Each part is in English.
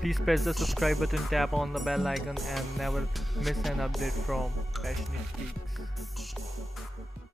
Please press the subscribe button, tap on the bell icon and never miss an update from Passionate Geekz.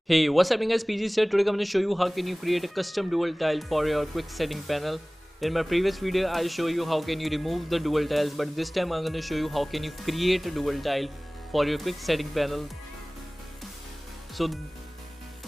Hey, what's happening guys, PG here. Today I'm going to show you how can you create a custom dual tile for your quick setting panel. In my previous video, I show you how can you remove the dual tiles, but this time I'm going to show you how can you create a dual tile for your quick setting panel. So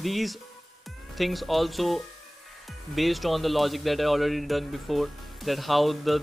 these things also based on the logic that I already done before that how the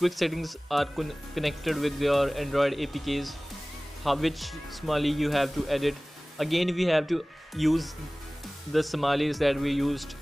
quick settings are con connected with your Android APKs how which Smali you have to edit. Again we have to use the Smalis that we used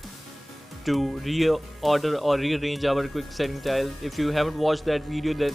to reorder or rearrange our quick setting tile if you haven't watched that video then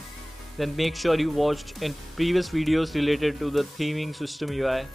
then make sure you watched in previous videos related to the theming system UI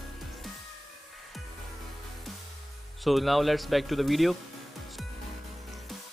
so now let's back to the video.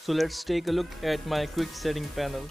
So let's take a look at my quick setting panel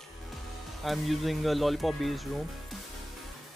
I'm using a lollipop based ROM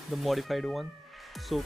the modified one. So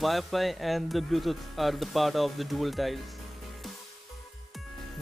Wi-Fi and the Bluetooth are the part of the dual tiles.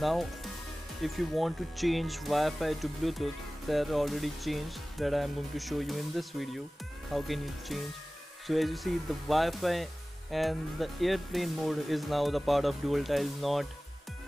Now if you want to change Wi-Fi to Bluetooth that already changed that I am going to show you in this video. How can you change? So as you see the Wi-Fi and the airplane mode is now the part of dual tiles not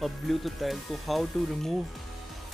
a Bluetooth tile. So how to remove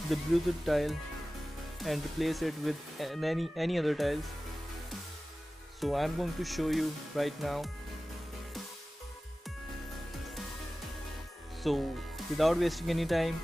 the Bluetooth tile and replace it with any any other tiles. So I'm going to show you right now. So without wasting any time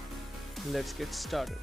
let's get started.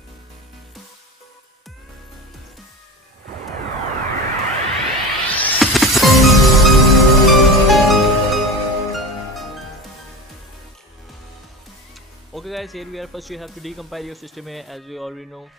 Okay guys here we are. First you have to decompile your system as we already know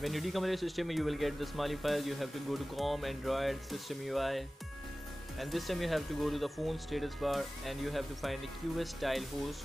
when you decompile your system you will get the smali file. You have to go to com android system ui and this time you have to go to the phone status bar and you have to find the qs tile host.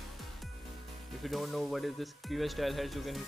If you don't know what is this qs tile host you can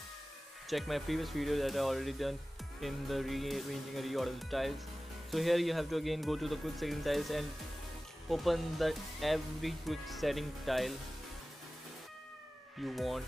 check my previous video that i already done in the rearranging and reorder the tiles. So here you have to again go to the quick setting tiles and open the every quick setting tile you want.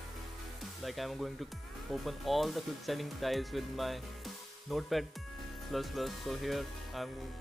Like I'm going to open all the quick setting tiles with my notepad plus plus. So here I'm going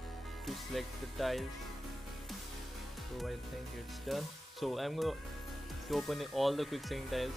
to select the tiles so I think it's done. So I'm going to open all the quick setting tiles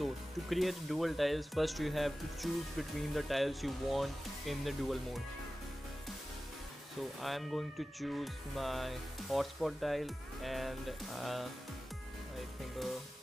so to create dual tiles first you have to choose between the tiles you want in the dual mode. So I'm going to choose my hotspot tile and uh, I think a,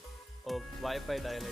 a Wi-Fi tile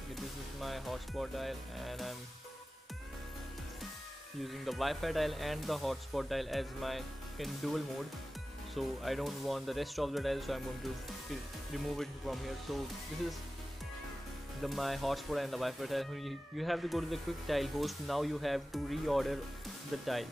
okay, this is my hotspot tile and I'm using the Wi-Fi tile and the hotspot tile as my in dual mode. So I don't want the rest of the tiles so I'm going to remove it from here. So this is the my hotspot and the Wi-Fi tile you have to go to the quick tile host. Now you have to reorder the tile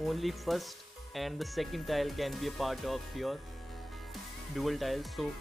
only first and the second tile can be a part of your dual tiles so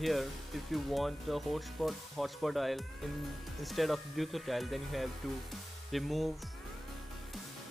here if you want a hotspot hotspot tile in instead of bluetooth tile then you have to remove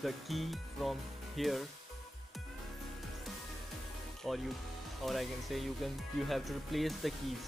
the key from here. Or you or I can say you can you have to replace the keys.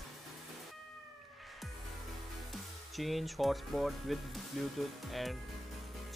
Change hotspot with bluetooth and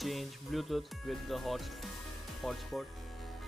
change bluetooth with the hot hotspot.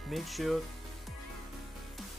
Make sure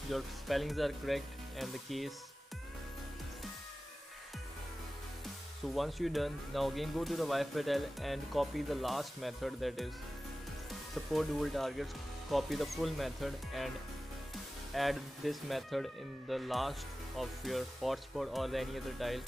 your spellings are correct and the case so once you're done now again go to the Wi-Fi tile and copy the last method that is support dual targets copy the full method and add this method in the last of your hotspot or any other tile.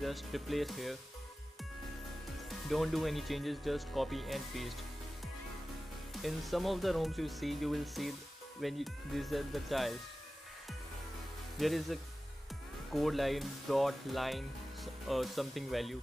Just replace here. Don't do any changes just copy and paste. In some of the ROMs you see you will see when you these are the tiles there is a code line dot line uh, something value.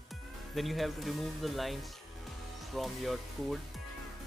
Then you have to remove the lines from your code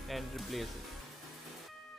and replace it.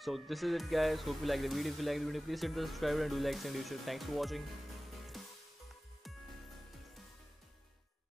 So this is it guys. Hope you like the video. If you like the video please hit the subscribe and do like and do share. Thanks for watching